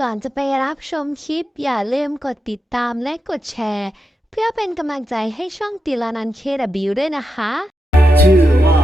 ก่อนจะไปรับชมคลิป อย่าลืมกดติดตามและกดแชร์ เพื่อเป็นกำลังใจให้ช่องติลานันเคดบิวด้วยนะคะ ชื่อว่า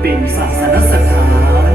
เป็นศาสนสถาน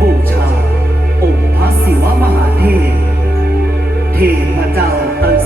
บูชาองค์พระศิวมหาเทพเทพเจ้าตัง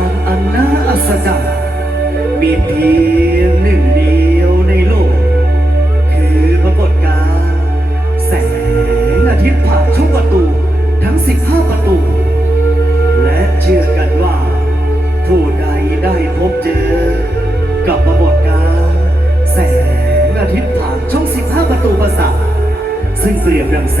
ังแส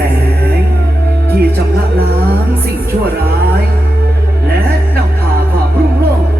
ง ที่ชำระล้างสิ่งชั่วร้าย และนำพาความรุ่งโรจน์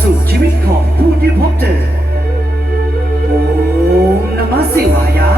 สู่ชีวิตของผู้ที่พบเจอ โอมนมัสสิวายะ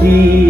see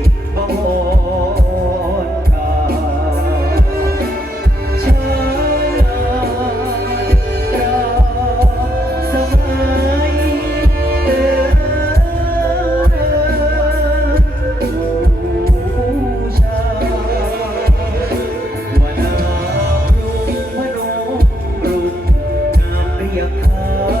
รีกเธอ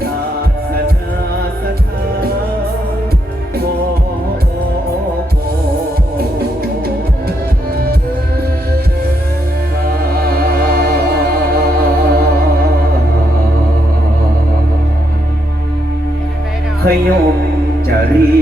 ศาสนาสถโอโอโอขยมจรี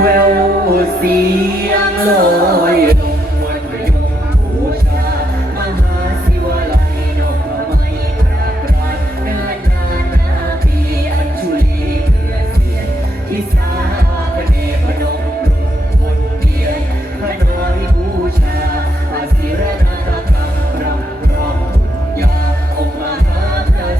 แววเสียงโล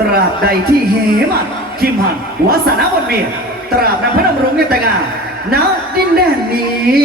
ตราบใดที่เหมัดคิมหันวาสนาบนเมียตราบนั้นพระดำรงเนี่ยแต่งงานณดินแดนนี้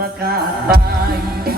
pagkakatay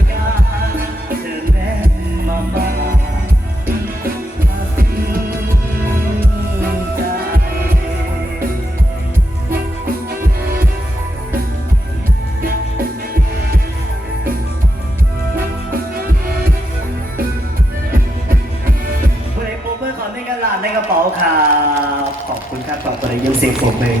สียงผมเพลง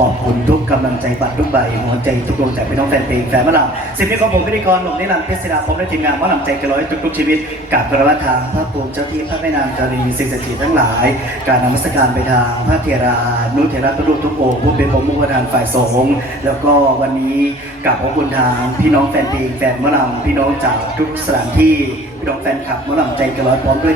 ขอบคุณทุกกำลังใจบัตรทุกใบหัวใจทุกดวงใจพี่น้องแฟนเพลงแฟนมะลาสิบนี้ของผมพิธีกรหนุ่มนิรันดร์เพชรศิลาผมและทีมงานมะลำใจกระร้อยทุกๆชีวิตกับพระวัฒทางพระภูมิเจ้าที่พระแม่นางจารีสิ่งศักดิ์สิทธิ์ทั้งหลาย การนมัสการไปทางพระเทรานุเทระตุลุทุกโองค์ผู้เป็นองค์มุขทานฝ่ายสงฆ์แล้วก็วันนี้กับขอบคุณทางพี่น้องแฟนเพลงแฟนมะลำพี่น้องจากทุกสถานที่พี่น้องแฟนคลับมอลำใจกระร้อยพร้อมด้วย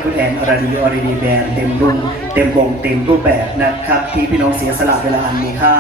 คุณแอนอรดีอรดีแบนด์เต็มรุ่นเต็มวงเต็มรูปแบบนะครับ ที่พี่น้องเสียสละเวลาอันมีค่า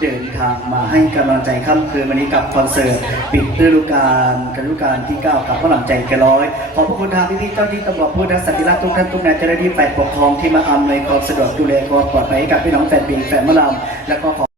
เดินทางมาให้กำลังใจค่ำคืนวันนี้กับคอนเสิร์ตปิดฤดูกาลฤดูกาลที่ 9 กับหมอลำใจกระร้อย ขอบพระคุณทางพี่ๆเจ้าที่ตำรวจผู้ทักสันติราษทุกท่านทุกนายเจ้าหน้าที่ฝ่ายปกครองที่มาอำนวยความสะดวกดูแลความปลอดภัยให้กับพี่น้องแฟนเพลงแฟนมอลำและก็ขอ